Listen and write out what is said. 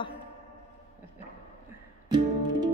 صح